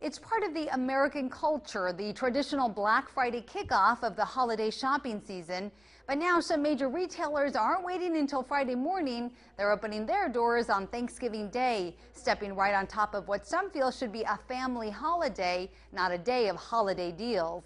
It's part of the American culture, the traditional Black Friday kickoff of the holiday shopping season. But now some major retailers aren't waiting until Friday morning. They're opening their doors on Thanksgiving Day, stepping right on top of what some feel should be a family holiday, not a day of holiday deals.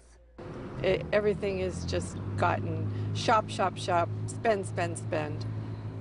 It, everything has just gotten shop, shop, shop, spend, spend, spend.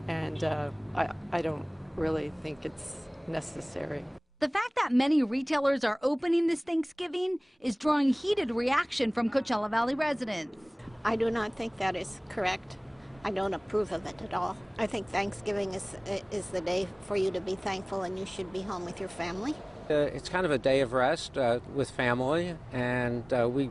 And uh, I, I don't really think it's necessary. The fact that many retailers are opening this Thanksgiving is drawing heated reaction from Coachella Valley residents. I do not think that is correct. I don't approve of it at all. I think Thanksgiving is is the day for you to be thankful and you should be home with your family. Uh, it's kind of a day of rest uh, with family, and uh, we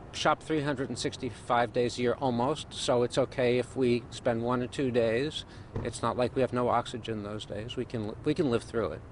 shop 365 days a year almost, so it's okay if we spend one or two days. It's not like we have no oxygen those days. We can we can live through it.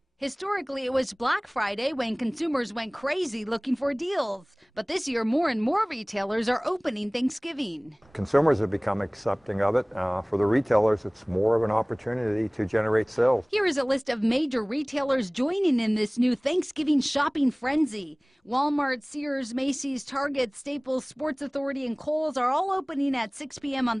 Historically, it was Black Friday when consumers went crazy looking for deals. But this year, more and more retailers are opening Thanksgiving. Consumers have become accepting of it. Uh, for the retailers, it's more of an opportunity to generate sales. Here is a list of major retailers joining in this new Thanksgiving shopping frenzy. Walmart, Sears, Macy's, Target, Staples, Sports Authority, and Kohl's are all opening at 6 p.m. on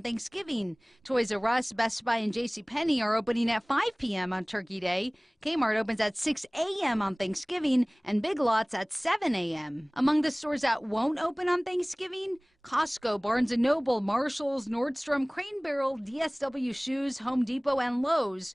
Thanksgiving. Toys R Us, Best Buy, and JCPenney are opening at 5 p.m. on Turkey Day. Kmart opens at 6 a.m. on Thanksgiving, and Big Lots at 7 a.m. Among the stores that won't open on Thanksgiving, Costco, Barnes & Noble, Marshalls, Nordstrom, Crate & Barrel, DSW Shoes, Home Depot, and Lowe's.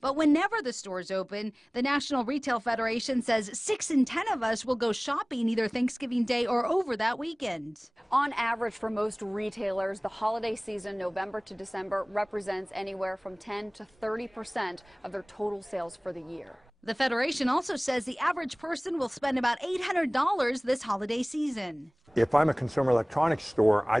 But whenever the stores open, the National Retail Federation says six in 10 of us will go shopping either Thanksgiving Day or over that weekend. On average, for most retailers, the holiday season, November to December, represents anywhere from 10 to 30 percent of their total sales for the year. The Federation also says the average person will spend about $800 this holiday season. If I'm a consumer electronics store, I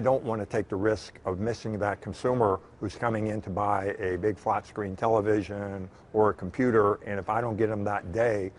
don't want to take the risk of missing that consumer who's coming in to buy a big flat screen television or a computer, and if I don't get them that day,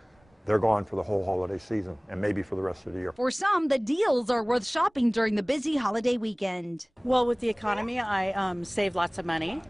they're gone for the whole holiday season and maybe for the rest of the year. For some, the deals are worth shopping during the busy holiday weekend. Well, with the economy, I um, save lots of money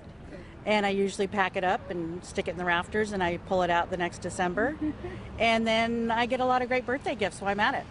and I usually pack it up and stick it in the rafters and I pull it out the next December. and then I get a lot of great birthday gifts, so I'm at it.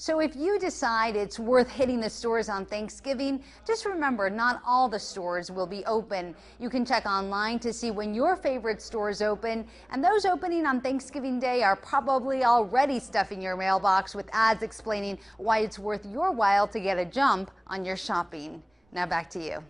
So if you decide it's worth hitting the stores on Thanksgiving, just remember not all the stores will be open. You can check online to see when your favorite stores open, and those opening on Thanksgiving Day are probably already stuffing your mailbox with ads explaining why it's worth your while to get a jump on your shopping. Now back to you.